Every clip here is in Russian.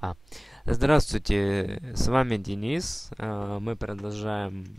А, здравствуйте, с вами Денис. А, мы продолжаем,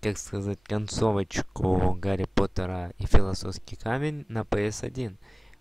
как сказать, концовочку Гарри Поттера и Философский камень на PS1.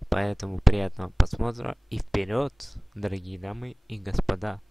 Поэтому приятного просмотра и вперед, дорогие дамы и господа.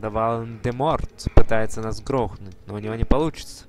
Да Волан-де-Морт пытается нас грохнуть, но у него не получится.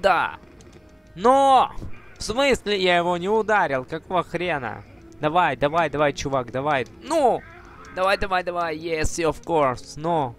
Да! Но! В смысле я его не ударил? Какого хрена? Давай, давай, давай, чувак, давай. Ну! Давай, давай, давай. Yes, of course. No.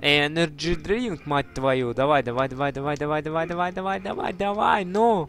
Energy drink, мать твою. Давай, давай, давай, давай, давай, давай, давай, давай, давай, давай, ну.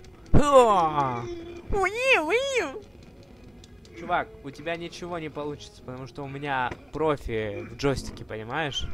Чувак, у тебя ничего не получится, потому что у меня профи в джойстике, понимаешь?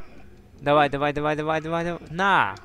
Давай, давай, давай, давай, давай, давай. На!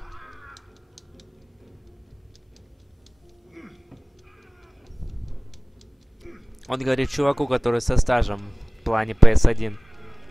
Он говорит чуваку, который со стажем в плане PS1.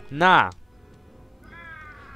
На!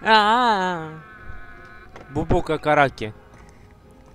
А, -а, -а. Бубука Караки.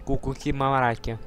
Кукуки Мараки.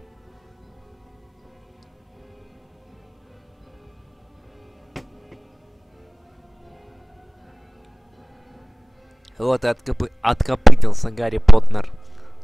Вот и откопы... откопытился Гарри Поттер.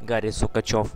Гарри Сукачев.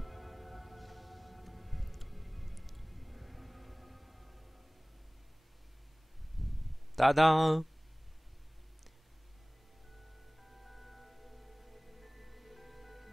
Та-да!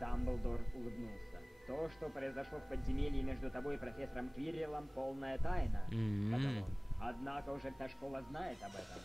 Дамблдор улыбнулся. То, что произошло в подземелье между тобой и профессором Квирреллом, полная тайна. Сказал он. Однако уже вся школа знает об этом.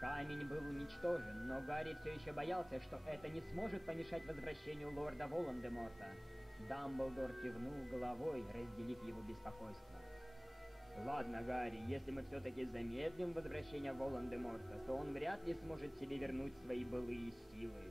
Камень был уничтожен, но Гарри все еще боялся, что это не сможет помешать возвращению лорда Волан-де-Морта. Дамблдор кивнул головой, разделив его беспокойство. Ладно, Гарри, если мы все-таки замедлим возвращение Волан-де-Морта, то он вряд ли сможет себе вернуть свои былые силы.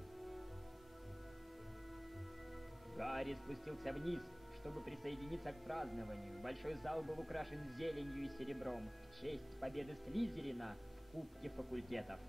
Гарри спустился вниз, чтобы присоединиться к празднованию. Большой зал был украшен зеленью и серебром в честь победы Слизерина в Кубке факультетов.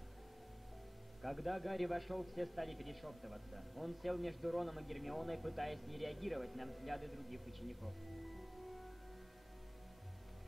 Когда Гарри вошел, все стали перешептываться. Он сел между Роном и Гермионой, пытаясь не реагировать на взгляды других учеников.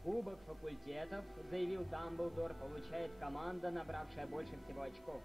Кубок факультетов, заявил Дамблдор, получает команда, набравшая больше всего очков.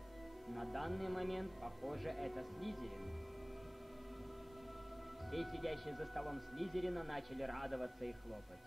На данный момент, похоже, это Слизерин. Все сидящие за столом Слизерина начали радоваться и хлопать.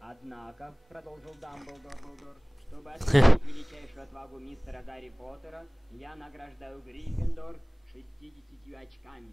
Однако, продолжил Дамблдор, чтобы оценить величайшую отвагу мистера Гарри Поттера, я награждаю Гриффиндор 60 очками.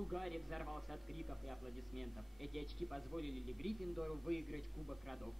Стол Гарри взорвался от криков и аплодисментов. Эти очки позволили ли Гриффиндору выиграть Кубок Родов?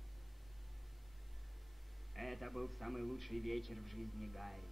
Это был самый лучший вечер в жизни Гарри.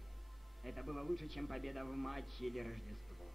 Это было лучше, чем победа в матче или Рождество.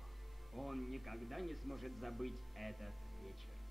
Он никогда не сможет забыть этот вечер.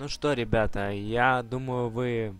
Ну что, ребята, я думаю, вы,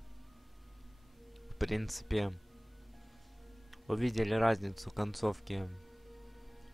в принципе, увидели разницу концовки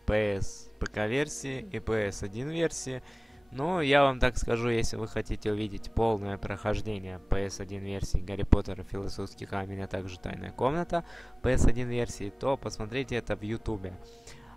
PS ПК-версии и PS1 версии. Но я вам так скажу, если вы хотите увидеть полное прохождение PS1 версии Гарри Поттера, Философский камень, а также Тайная комната PS1 версии, то посмотрите это в Ютубе.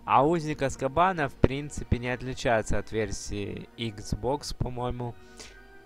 А Узник Аскабана, в принципе, не отличается от версии Xbox, по-моему,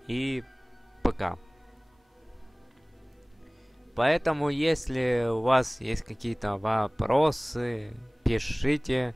и ПК. Поэтому, если у вас есть какие-то вопросы, пишите,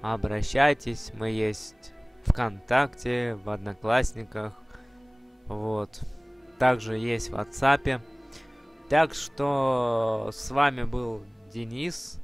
обращайтесь. Мы есть ВКонтакте, в Одноклассниках. Вот. Также есть в WhatsApp. Так что с вами был Денис.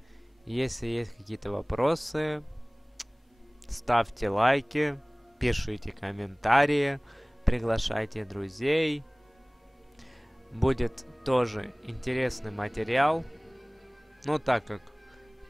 Если есть какие-то вопросы, ставьте лайки, пишите комментарии, приглашайте друзей. Будет тоже интересный материал. Но так как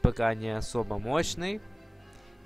ПК не особо мощный,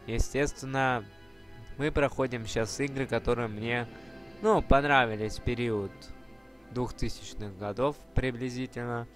естественно, мы проходим сейчас игры, которые мне, ну, понравились в период 2000-х годов приблизительно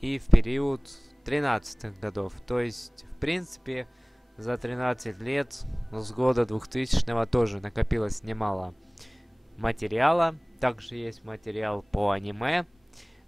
и в период 13-х годов. То есть, в принципе, за 13 лет с года 2000-го тоже накопилось немало материала. Также есть материал по аниме,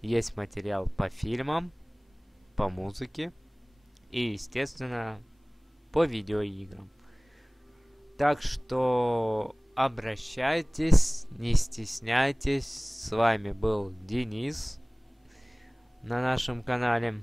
есть материал по фильмам. по музыке и, естественно, по видеоиграм. Так что обращайтесь, не стесняйтесь. С вами был Денис на нашем канале.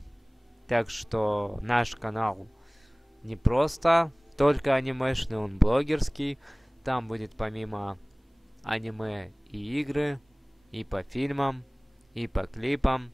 Так что наш канал не просто только анимешный, он блогерский. Там будет помимо аниме и игры, и по фильмам, и по клипам,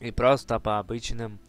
и просто по обычным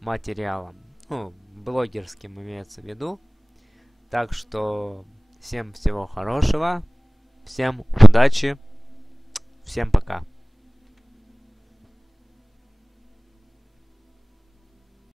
материалам. Ну, блогерским имеется в виду. Так что всем всего хорошего, всем удачи, всем пока.